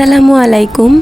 আসসালামু আলাইকুম।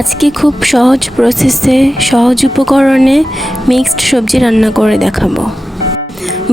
আজকে খুব সহজ প্রসেসে সহজ উপকরণে মিক্সড সবজি রান্না করে দেখাবো।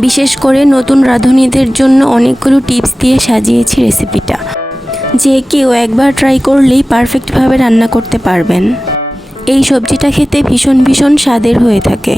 বিশেষ করে নতুন রাঁধুনিদের জন্য অনেকগুলো টিপস দিয়ে সাজিয়েছি রেসিপিটা যে কেউ একবার ট্রাই করলেই পারফেক্টভাবে রান্না করতে পারবেন। এই সবজিটা খেতে ভীষণ ভীষণ স্বাদের হয়ে থাকে।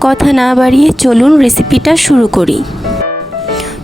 কথা না বাড়িয়ে চলুন রেসিপিটা শুরু করি।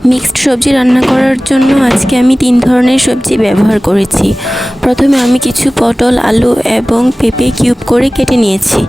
মিক্সড সবজি রান্না করার জন্য আজকে আমি তিন ধরনের সবজি ব্যবহার করেছি। প্রথমে আমি কিছু পটল, আলু এবং পেঁপে কিউব করে কেটে নিয়েছি।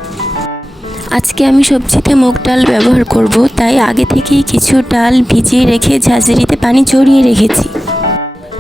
আজকে আমি সবজিতে মুগ ডাল ব্যবহার করব, তাই আগে থেকেই কিছু ডাল ভিজিয়ে রেখে ঝাঁঝরিতে পানি ঝরিয়ে রেখেছি।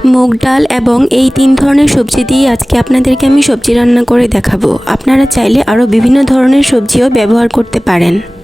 মুগ ডাল এবং এই তিন ধরনের সবজি দিয়ে আজকে আপনাদেরকে আমি সবজি রান্না করে দেখাবো। আপনারা চাইলে আরও বিভিন্ন ধরনের সবজিও ব্যবহার করতে পারেন।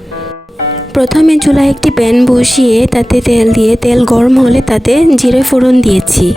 প্রথমে চুলায় একটি প্যান বসিয়ে তাতে তেল দিয়ে, তেল গরম হলে তাতে জিরে ফোড়ন দিয়েছি।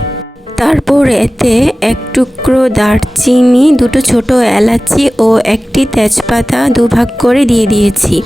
তারপর এতে এক টুকরো দারচিনি, দুটো ছোট এলাচি ও একটি তেজপাতা দুভাগ করে দিয়ে দিয়েছি।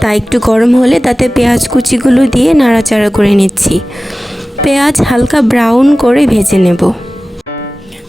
তা একটু গরম হলে তাতে পেঁয়াজ কুচিগুলো দিয়ে নাড়াচাড়া করে নিচ্ছি। পেঁয়াজ হালকা ব্রাউন করে ভেজে নেব।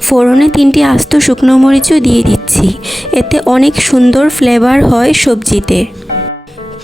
ফোড়নে তিনটি আস্ত শুকনো মরিচও দিয়ে দিচ্ছি। এতে অনেক সুন্দর ফ্লেভার হয় সবজিতে।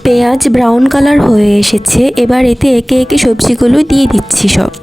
পেঁয়াজ ব্রাউন কালার হয়ে এসেছে, এবার এতে একে একে সবজিগুলো দিয়ে দিচ্ছি সব।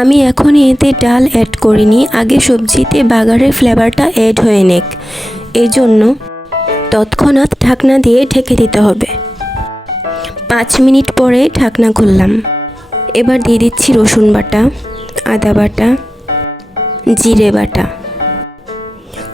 আমি এখন এতে ডাল অ্যাড করিনি, আগে সবজিতে বাগারের ফ্লেভারটা অ্যাড হয়ে নেক। এই জন্য তৎক্ষণাৎ ঢাকনা দিয়ে ঢেকে দিতে হবে। পাঁচ মিনিট পরে ঢাকনা খুললাম। এবার দিয়ে দিচ্ছি রসুন বাটা, আদা বাটা, জিরে বাটা,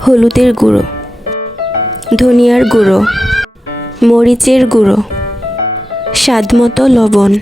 হলুদের গুঁড়ো, ধনিয়ার গুঁড়ো। মরিচের গুঁড়ো, স্বাদমতো লবণ।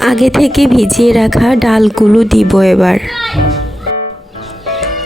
আগে থেকে ভিজিয়ে রাখা ডালগুলো দিব এবার।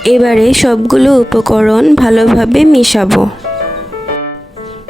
এবারে সবগুলো উপকরণ ভালোভাবে মেশাবো।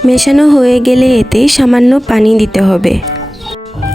মেশানো হয়ে গেলে এতে সামান্য পানি দিতে হবে।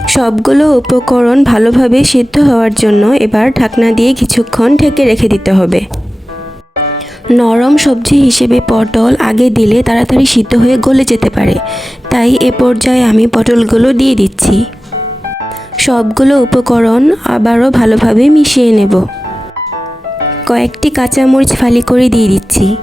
সবগুলো উপকরণ ভালোভাবে সিদ্ধ হওয়ার জন্য এবার ঢাকনা দিয়ে কিছুক্ষণ ঢেকে রেখে দিতে হবে। নরম সবজি হিসেবে পটল আগে দিলে তাড়াতাড়ি সিদ্ধ হয়ে গলে যেতে পারে। তাই এ পর্যায়ে আমি পটলগুলো দিয়ে দিচ্ছি। সবগুলো উপকরণ আবারও ভালোভাবে মিশিয়ে নেব। কয়েকটি কাঁচামরিচ ফালি করে দিয়ে দিচ্ছি।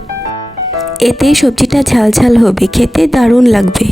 এতে সবজিটা ঝালঝাল হবে, খেতে দারুণ লাগবে।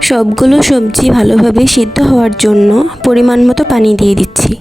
সবগুলো সবজি ভালোভাবে সিদ্ধ হওয়ার জন্য পরিমাণ মতো পানি দিয়ে দিচ্ছি।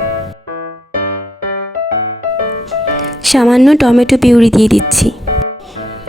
সামান্য টমেটো পিউরি দিয়ে দিচ্ছি।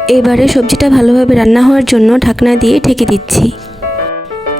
এবারে সবজিটা ভালোভাবে রান্না হওয়ার জন্য ঢাকনা দিয়ে ঢেকে দিচ্ছি।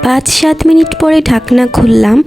পাঁচ সাত মিনিট পরে ঢাকনা খুললাম।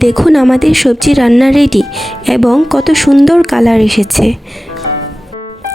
দেখুন আমাদের সবজি রান্না রেডি এবং কত সুন্দর কালার এসেছে।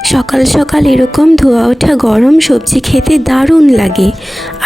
সকাল সকাল এরকম ধোয়া ওঠা গরম সবজি খেতে দারুণ লাগে।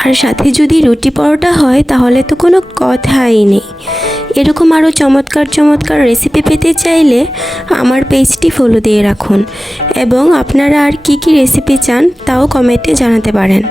আর সাথে যদি রুটি পরোটা হয়, তাহলে তো কোনো কথাই নেই। এরকম আরও চমৎকার চমৎকার রেসিপি পেতে চাইলে আমার পেজটি ফলো দিয়ে রাখুন। এবং আপনারা আর কি কি রেসিপি চান, তাও কমেন্টে জানাতে পারেন।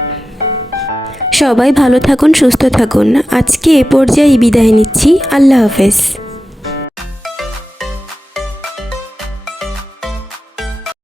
সবাই ভালো থাকুন, সুস্থ থাকুন। আজকে এ পর্যায়ে বিদায় নিচ্ছি। আল্লাহ হাফেজ।